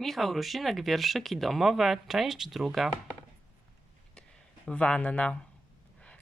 Michał Rusinek, wierszyki domowe, część druga. Wanna.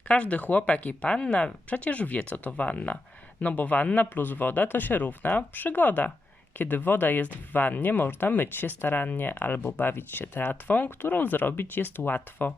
Każdy chłopak i panna przecież wie, co to wanna. No bo wanna plus woda to się równa przygoda. Kiedy woda jest w wannie, można myć się starannie albo bawić się tratwą, którą zrobić jest łatwo.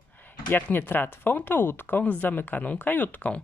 Jak nie tratwą, to łódką z zamykaną kajutką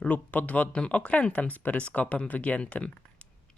lub podwodnym okrętem z peryskopem wygiętym,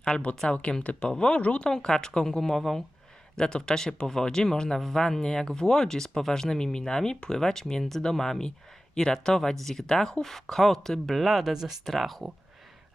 albo całkiem typowo żółtą kaczką gumową. Za to w czasie powodzi można w wannie jak w łodzi z poważnymi minami pływać między domami i ratować z ich dachów koty blade ze strachu.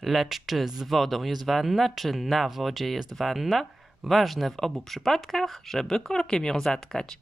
Lecz czy z wodą jest wanna, czy na wodzie jest wanna, ważne w obu przypadkach, żeby korkiem ją zatkać.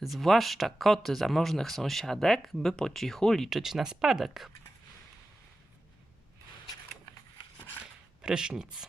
Zwłaszcza koty zamożnych sąsiadek, by po cichu liczyć na spadek. Prysznic.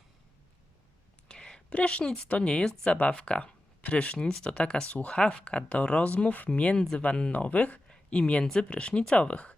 Prysznic to nie jest zabawka. Prysznic to taka słuchawka do rozmów międzywannowych i międzyprysznicowych.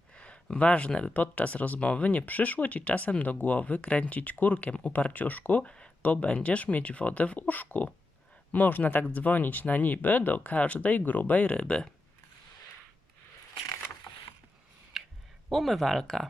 Ważne, by podczas rozmowy nie przyszło ci czasem do głowy kręcić kurkiem u parciuszku, bo będziesz mieć wodę w uszku. Można tak dzwonić na niby do każdej grubej ryby. Umywalka.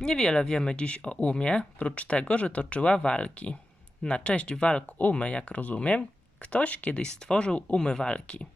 Niewiele wiemy dziś o umie, prócz tego, że toczyła walki. Na cześć walk umy, jak rozumiem, ktoś kiedyś stworzył umywalki.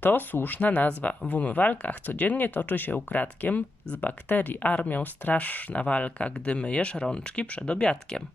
To słuszna nazwa. W umywalkach codziennie toczy się ukradkiem z bakterii armią straszna walka, gdy myjesz rączki przed obiadkiem.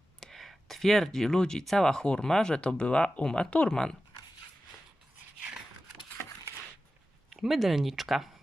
Twierdzi ludzi cała hurma, że to była Uma Turman. Mydelniczka.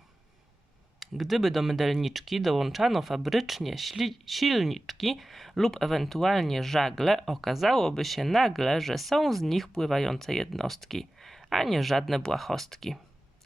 Gdyby do mydelniczki dołączano fabrycznie silniczki lub ewentualnie żagle, okazałoby się nagle, że są z nich pływające jednostki, a nie żadne błahostki.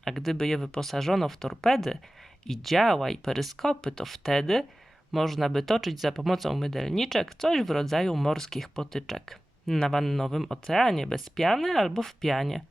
A gdyby je wyposażono w torpedy i działa i peryskopy, to wtedy można by toczyć za pomocą mydelniczek coś w rodzaju morskich potyczek. Na wannowym oceanie bez piany albo w pianie.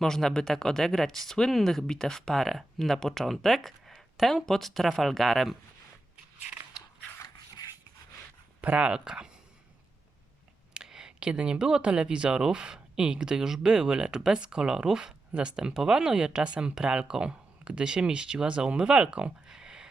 Można by tak odegrać słynnych bitew parę. Na początek tę pod Trafalgarem. Pralka. Kiedy nie było telewizorów i gdy już były, lecz bez kolorów, zastępowano je czasem pralką, gdy się mieściła za umywalką.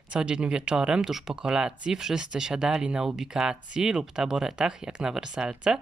Co dzień wieczorem, tuż po kolacji, wszyscy siadali na ubikacji lub taboretach, jak na wersalce,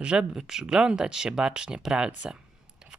żeby przyglądać się bacznie pralce.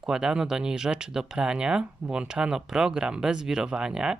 Wkładano do niej rzeczy do prania, włączano program bez wirowania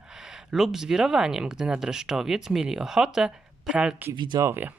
lub z wirowaniem, gdy na dreszczowiec mieli ochotę pralki widzowie.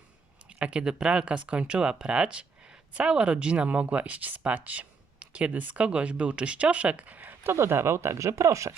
A kiedy pralka skończyła prać, cała rodzina mogła iść spać. Kiedy z kogoś był czyścioszek, to dodawał także proszek.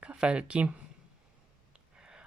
Kafelki.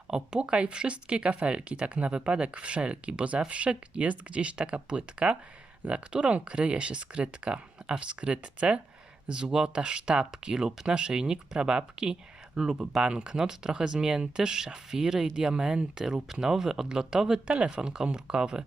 Opukaj wszystkie kafelki, tak na wypadek wszelki, bo zawsze jest gdzieś taka płytka, za którą kryje się skrytka, a w skrytce złota sztabki lub naszyjnik prababki lub banknot trochę zmięty, szafiry i diamenty lub nowy odlotowy telefon komórkowy.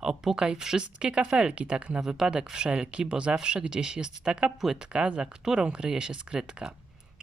Opukaj wszystkie kafelki, tak na wypadek wszelki, bo zawsze gdzieś jest taka płytka, za którą kryje się skrytka,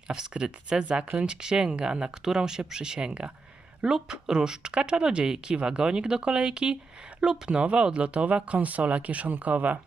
a w skrytce zaklęć księga, na którą się przysięga – lub różdżka czarodziejki, wagonik do kolejki lub nowa odlotowa konsola kieszonkowa.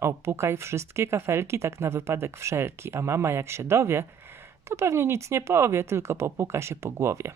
Opukaj wszystkie kafelki tak na wypadek wszelki, a mama jak się dowie, to pewnie nic nie powie, tylko popuka się po głowie.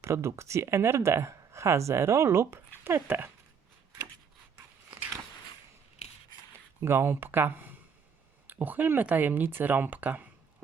Produkcji NRD H0 lub TT. Gąbka. Uchylmy tajemnicy rąbka.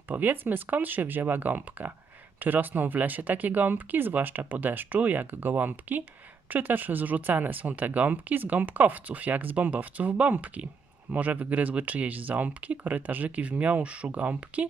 Powiedzmy skąd się wzięła gąbka. Czy rosną w lesie takie gąbki, zwłaszcza po deszczu, jak gołąbki, czy też zrzucane są te gąbki z gąbkowców, jak z bombowców bombki? Może wygryzły czyjeś ząbki, korytarzyki w miąższu gąbki,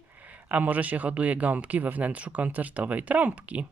a może się hoduje gąbki we wnętrzu koncertowej trąbki?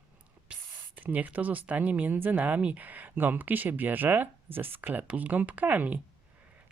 Psst, niech to zostanie między nami. Gąbki się bierze ze sklepu z gąbkami.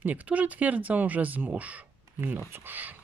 Niektórzy twierdzą, że z mórz. No cóż.